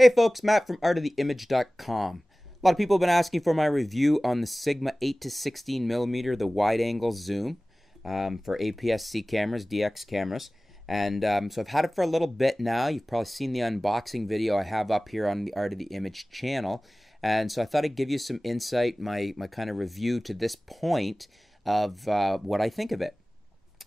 Hey folks, Matt from artoftheimage.com. A lot of people have been asking for my review on the Sigma 8 to 16 millimeter, the wide angle zoom um, for APS-C cameras, DX cameras. And um, so I've had it for a little bit now. You've probably seen the unboxing video I have up here on the Art of the Image channel. And so I thought I'd give you some insight, my, my kind of review to this point of uh, what I think of it.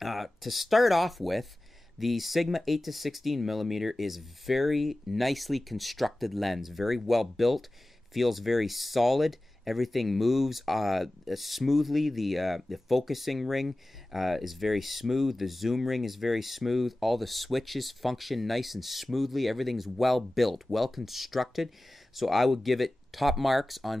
Uh, to start off with, the Sigma 8 to 16 millimeter is very nicely constructed lens, very well built, feels very solid. Everything moves uh, smoothly. The uh, the focusing ring uh, is very smooth. The zoom ring is very smooth. All the switches function nice and smoothly. Everything's well built, well constructed. So I would give it top marks on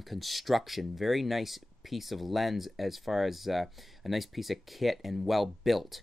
construction. Very nice piece of lens as far as uh, a nice piece of kit and well built.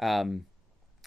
Um,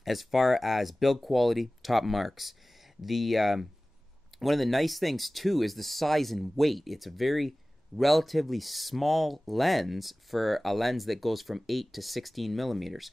as far as build quality, top marks. The um, one of the nice things too is the size and weight. It's a very relatively small lens for a lens that goes from 8 to 16 millimeters.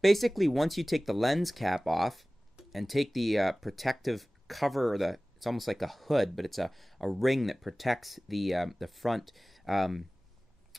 Basically, once you take the lens cap off and take the uh, protective cover, or the it's almost like a hood, but it's a, a ring that protects the um, the front um,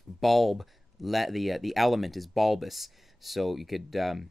bulb. Le- the uh, the element is bulbous, so you could um,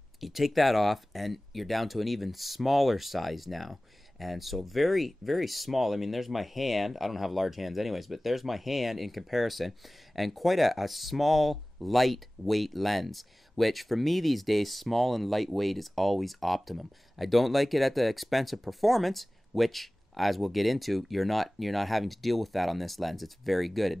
you take that off and you're down to an even smaller size now. And so very, very small. I mean, there's my hand. I don't have large hands anyways, but there's my hand in comparison. And quite a, a small, lightweight lens, which for me these days, small and lightweight is always optimum. I don't like it at the expense of performance, which as we'll get into, you're not you're not having to deal with that on this lens. It's very good. It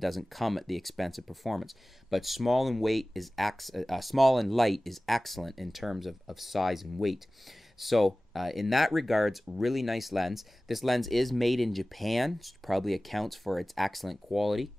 doesn't come at the expense of performance. But small and weight is ex- uh, small and light is excellent in terms of, of size and weight. So uh, in that regards, really nice lens. This lens is made in Japan, probably accounts for its excellent quality.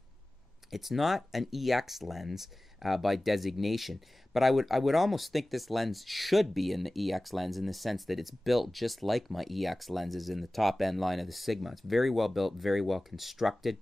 It's not an EX lens uh, by designation, but I would I would almost think this lens should be in the EX lens in the sense that it's built just like my EX lenses in the top end line of the Sigma. It's very well built, very well constructed.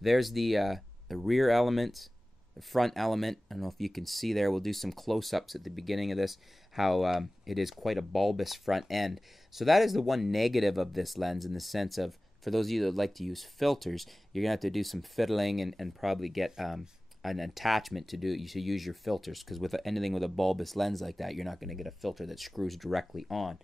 There's the uh, the rear element, the front element. I don't know if you can see there. We'll do some close-ups at the beginning of this. How um, it is quite a bulbous front end. So that is the one negative of this lens in the sense of for those of you that like to use filters, you're gonna have to do some fiddling and, and probably get um, an attachment to do. You should use your filters because with anything with a bulbous lens like that, you're not going to get a filter that screws directly on.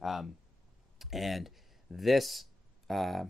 Um, and this uh,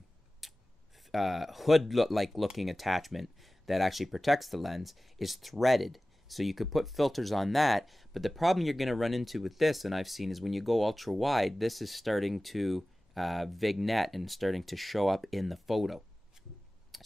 uh, hood look like looking attachment that actually protects the lens is threaded. So you could put filters on that, but the problem you're going to run into with this, and I've seen, is when you go ultra wide, this is starting to uh, vignette and starting to show up in the photo.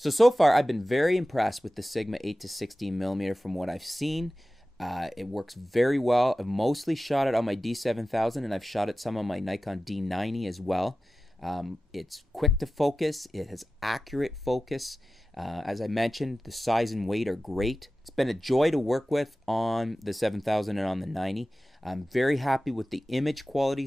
So, so far, I've been very impressed with the Sigma 8 to 16 millimeter from what I've seen. Uh, it works very well. I've mostly shot it on my D7000 and I've shot it some on my Nikon D90 as well. Um, it's quick to focus, it has accurate focus. Uh, as I mentioned, the size and weight are great. It's been a joy to work with on the 7000 and on the 90. I'm very happy with the image quality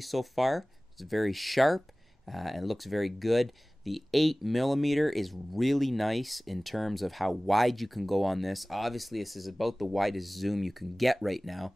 so far. It's very sharp uh, and looks very good. The 8 millimeter is really nice in terms of how wide you can go on this. Obviously, this is about the widest zoom you can get right now.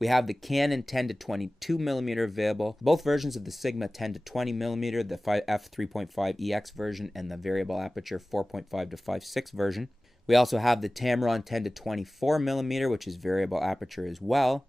We have the Canon 10 to 22 millimeter available. Both versions of the Sigma 10 to 20 millimeter, the f3.5 EX version, and the variable aperture 4.5 to 5.6 version. We also have the Tamron 10 to 24 millimeter, which is variable aperture as well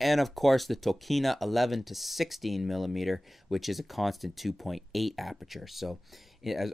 and of course the Tokina 11 to 16 millimeter, which is a constant 2.8 aperture. So,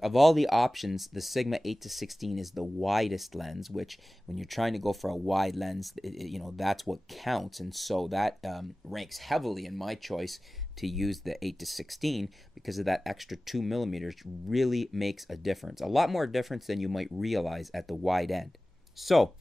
of all the options, the Sigma 8 to 16 is the widest lens. Which, when you're trying to go for a wide lens, it, you know that's what counts, and so that um, ranks heavily in my choice to use the 8 to 16 because of that extra 2 millimeters really makes a difference. A lot more difference than you might realize at the wide end. So,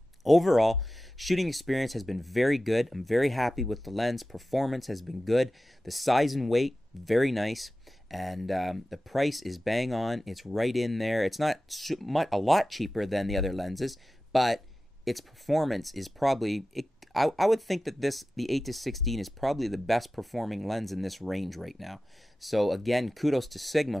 overall, Shooting experience has been very good. I'm very happy with the lens. Performance has been good. The size and weight, very nice. And um, the price is bang on. It's right in there. It's not much, a lot cheaper than the other lenses, but its performance is probably. It, I, I would think that this the 8 to 16 is probably the best performing lens in this range right now. So again, kudos to Sigma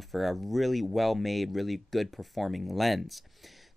for a really well made, really good performing lens.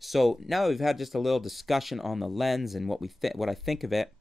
So now we've had just a little discussion on the lens and what we what I think of it.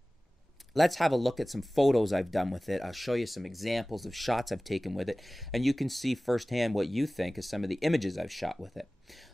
let's have a look at some photos I've done with it. I'll show you some examples of shots I've taken with it, and you can see firsthand what you think of some of the images I've shot with it.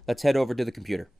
Let's head over to the computer.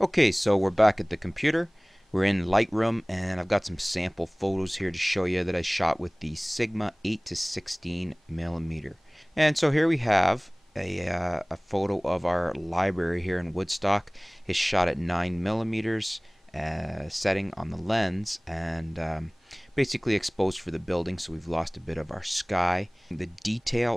Okay, so we're back at the computer. We're in Lightroom, and I've got some sample photos here to show you that I shot with the Sigma 8 to 16 millimeter. And so here we have a, uh, a photo of our library here in Woodstock. It's shot at 9 millimeters uh, setting on the lens and um, basically exposed for the building so we've lost a bit of our sky. The detail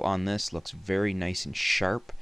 on this looks very nice and sharp.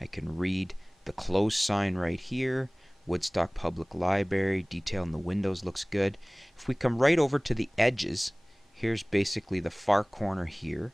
I can read the close sign right here. Woodstock Public Library, detail in the windows looks good. If we come right over to the edges, here's basically the far corner here.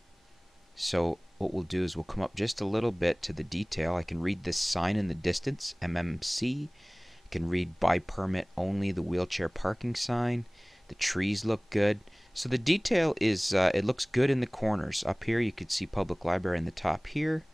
So what we'll do is we'll come up just a little bit to the detail. I can read this sign in the distance, MMC. I can read by permit only the wheelchair parking sign. The trees look good. So the detail is, uh, it looks good in the corners. Up here you could see public library in the top here.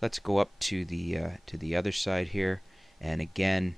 Let's go up to the, uh, to the other side here. And again,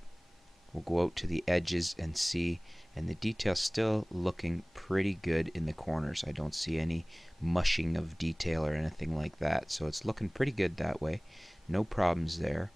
we'll go out to the edges and see and the detail still looking pretty good in the corners. I don't see any mushing of detail or anything like that. So it's looking pretty good that way. No problems there.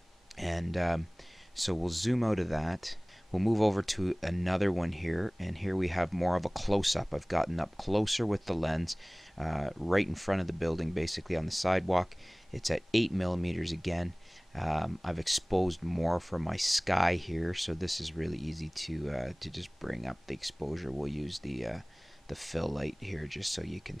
And um, so we'll zoom out of that. We'll move over to another one here, and here we have more of a close-up. I've gotten up closer with the lens, uh, right in front of the building, basically on the sidewalk. It's at 8 millimeters again. Um, I've exposed more for my sky here, so this is really easy to uh, to just bring up the exposure. We'll use the uh, the fill light here just so you can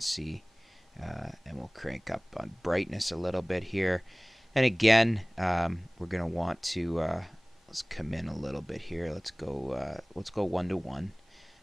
see, uh, and we'll crank up on brightness a little bit here. And again, um, we're gonna want to uh, let's come in a little bit here. Let's go uh, let's go one to one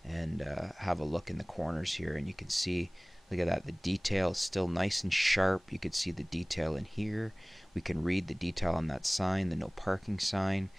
and uh, have a look in the corners here and you can see look at that the detail is still nice and sharp you can see the detail in here we can read the detail on that sign the no parking sign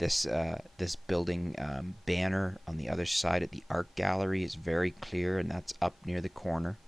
this uh, this building um, banner on the other side at the art gallery is very clear and that's up near the corner.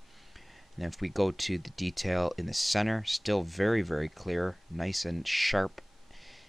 And if we go to the detail in the center still very very clear nice and sharp.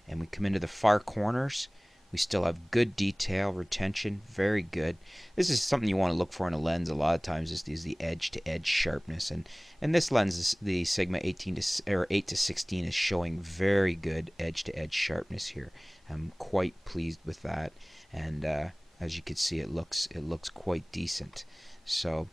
And we come into the far corners we still have good detail retention very good. This is something you want to look for in a lens a lot of times is, is the edge to edge sharpness and and this lens the sigma 18 to or 8 to 16 is showing very good edge to edge sharpness here. I'm quite pleased with that and uh, as you can see it looks it looks quite decent. So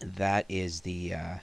that is the uh,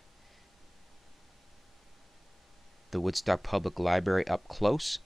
the Woodstock Public Library up close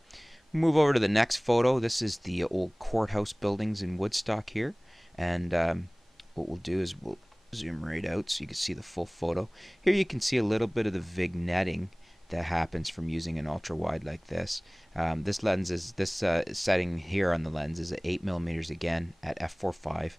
Move over to the next photo. This is the old courthouse buildings in Woodstock here. And um, what we'll do is we'll zoom right out so you can see the full photo. Here you can see a little bit of the vignetting that happens from using an ultra wide like this. Um, this lens is this uh, setting here on the lens is at 8 millimeters again at f4.5.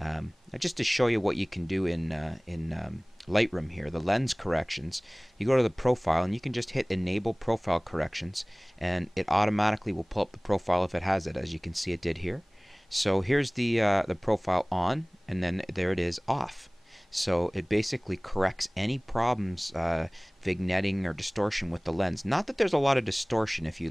Um, just to show you what you can do in uh, in um, Lightroom here, the lens corrections, you go to the profile and you can just hit enable profile corrections and it automatically will pull up the profile if it has it as you can see it did here. So here's the, uh, the profile on and then there it is off. So it basically corrects any problems, uh, vignetting or distortion with the lens. Not that there's a lot of distortion. If you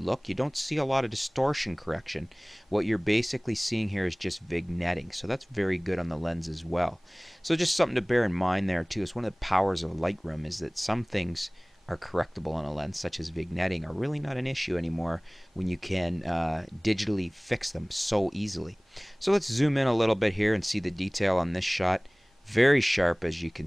look, you don't see a lot of distortion correction. What you're basically seeing here is just vignetting. So that's very good on the lens as well. So just something to bear in mind there too. It's one of the powers of Lightroom is that some things are correctable on a lens, such as vignetting, are really not an issue anymore when you can uh, digitally fix them so easily. So let's zoom in a little bit here and see the detail on this shot. Very sharp as you can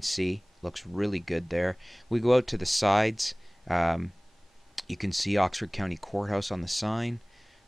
see. Looks really good there. We go out to the sides. Um, you can see Oxford County Courthouse on the sign.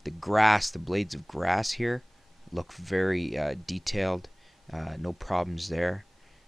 The grass, the blades of grass here look very uh, detailed. Uh, no problems there.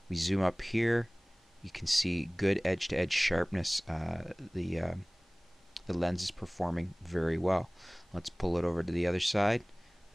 We zoom up here. You can see good edge-to-edge -edge sharpness. Uh, the uh, the lens is performing very well. Let's pull it over to the other side.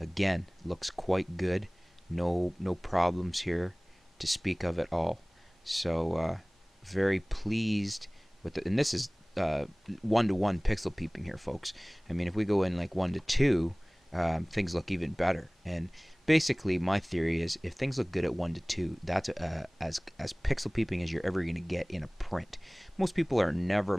Again, looks quite good. No no problems here to speak of at all. So uh, very pleased with it. And this is uh, one-to-one -one pixel peeping here, folks. I mean, if we go in like one to two, um, things look even better. And basically, my theory is if things look good at one to two, that's uh, as as pixel peeping as you're ever going to get in a print. Most people are never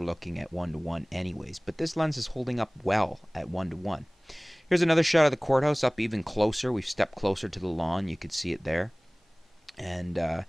looking at one to one, anyways. But this lens is holding up well at one to one. Here's another shot of the courthouse up even closer. We've stepped closer to the lawn. You can see it there. And uh,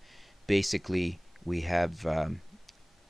basically we have um,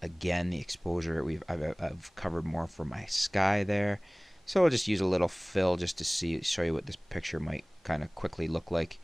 again the exposure we've I've, I've, covered more for my sky there. So I'll just use a little fill just to see show you what this picture might kind of quickly look like.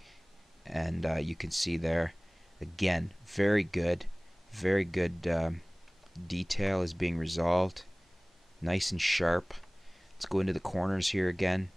And uh, you can see there again very good very good um, detail is being resolved. Nice and sharp. Let's go into the corners here again.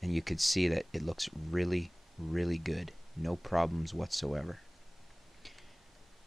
And you can see that it looks really really good no problems whatsoever.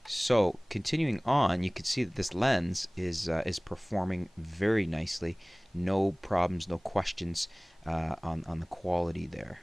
So continuing on you can see that this lens is uh, is performing very nicely. No problems no questions uh, on, on the quality there